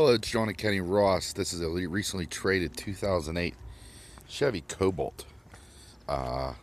Hello, it's Jon and Kenny Ross. This is a recently traded 2008 Chevy Cobalt uh,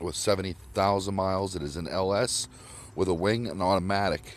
with 70,000 miles. It is an LS with a wing and automatic.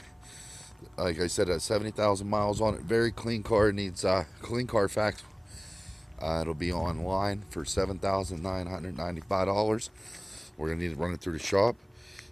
Like I said, at 70,000 miles on it. Very clean car. It needs uh, clean Carfax. Uh, it'll be online for $7,995. We're going to need to run it through the shop.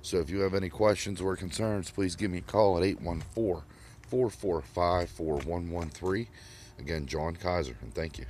So if you have any questions or concerns, please give me a call at 814 445 4113. Again, Jon Kiser, and thank you.